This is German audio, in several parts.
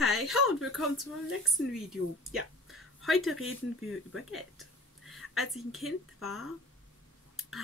Hi und willkommen zu meinem nächsten Video. Ja, heute reden wir über Geld. Als ich ein Kind war,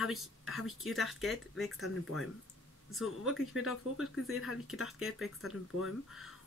habe ich, hab ich gedacht, Geld wächst an den Bäumen. So wirklich metaphorisch gesehen habe ich gedacht, Geld wächst an den Bäumen.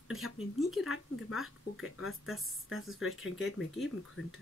Und ich habe mir nie Gedanken gemacht, wo, was, dass, dass es vielleicht kein Geld mehr geben könnte.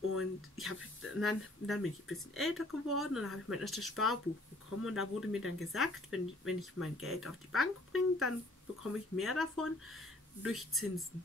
Und ich habe dann, dann bin ich ein bisschen älter geworden und dann habe ich mein erstes Sparbuch bekommen und da wurde mir dann gesagt, wenn, wenn ich mein Geld auf die Bank bringe, dann bekomme ich mehr davon, durch Zinsen.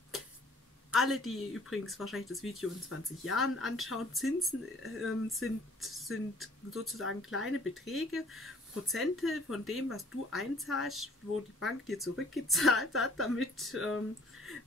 Alle, die übrigens wahrscheinlich das Video in 20 Jahren anschauen, Zinsen ähm, sind, sind sozusagen kleine Beträge, Prozente von dem, was du einzahlst, wo die Bank dir zurückgezahlt hat, damit, ähm,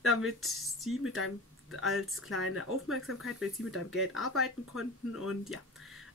damit sie mit deinem als kleine Aufmerksamkeit, weil sie mit deinem Geld arbeiten konnten und ja,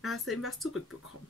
dann hast du eben was zurückbekommen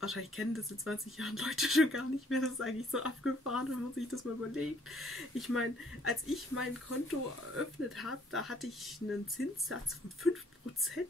wahrscheinlich kennen das in 20 Jahren Leute schon gar nicht mehr. Das ist eigentlich so abgefahren, wenn man sich das mal überlegt. Ich meine, als ich mein Konto eröffnet habe, da hatte ich einen Zinssatz von 5%.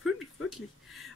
5, wirklich.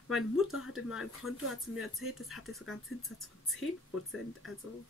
Meine Mutter hatte mal ein Konto, hat sie mir erzählt, das hatte sogar einen Zinssatz von 10%. Also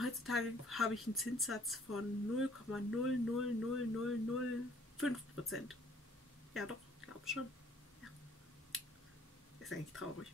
heutzutage habe ich einen Zinssatz von 0,00005%. Ja doch, ich glaube schon. Ja. Ist eigentlich traurig.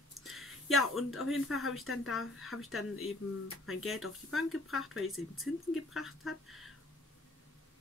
Ja, und auf jeden Fall habe ich dann da, habe ich dann eben mein Geld auf die Bank gebracht, weil es eben Zinsen gebracht hat.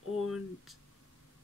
Und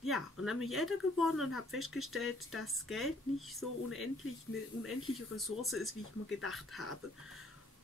ja, und dann bin ich älter geworden und habe festgestellt, dass Geld nicht so unendlich eine unendliche Ressource ist, wie ich mir gedacht habe.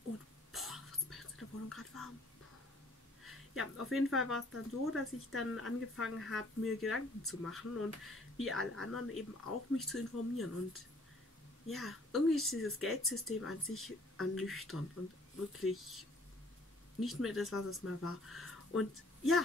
Und boah, was ist bei uns in der Wohnung gerade warm. Ja, auf jeden Fall war es dann so, dass ich dann angefangen habe, mir Gedanken zu machen und wie alle anderen eben auch mich zu informieren. Und ja, irgendwie ist dieses Geldsystem an sich ernüchternd und wirklich nicht mehr das, was es mal war. Und ja,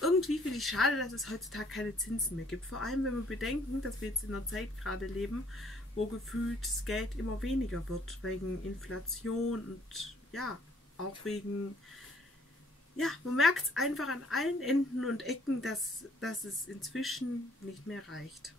irgendwie finde ich schade, dass es heutzutage keine Zinsen mehr gibt. Vor allem, wenn wir bedenken, dass wir jetzt in einer Zeit gerade leben, wo gefühlt das Geld immer weniger wird, wegen Inflation und ja, auch wegen, ja, man merkt es einfach an allen Enden und Ecken, dass, dass es inzwischen nicht mehr reicht.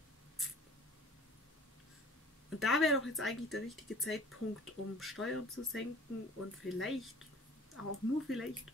Und da wäre doch jetzt eigentlich der richtige Zeitpunkt, um Steuern zu senken und vielleicht, auch nur vielleicht,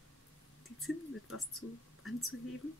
die Zinsen etwas zu, anzuheben.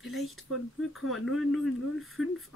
Vielleicht von 0,0005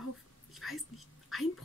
auf, ich weiß nicht, 1%.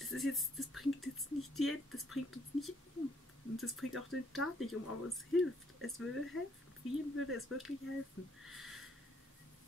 Das ist jetzt, das bringt jetzt nicht die, das bringt uns nicht um. Und das bringt auch den Staat nicht um, aber es hilft. Es würde helfen. Vielen würde es wirklich helfen.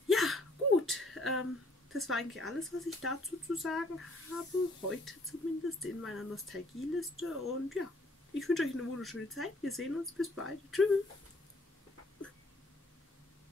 Ja, gut. Ähm, das war eigentlich alles, was ich dazu zu sagen habe. Heute zumindest in meiner Nostalgieliste. Und ja, ich wünsche euch eine wunderschöne Zeit. Wir sehen uns. Bis bald. Tschüss.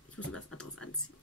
Ich muss mir was anderes anziehen.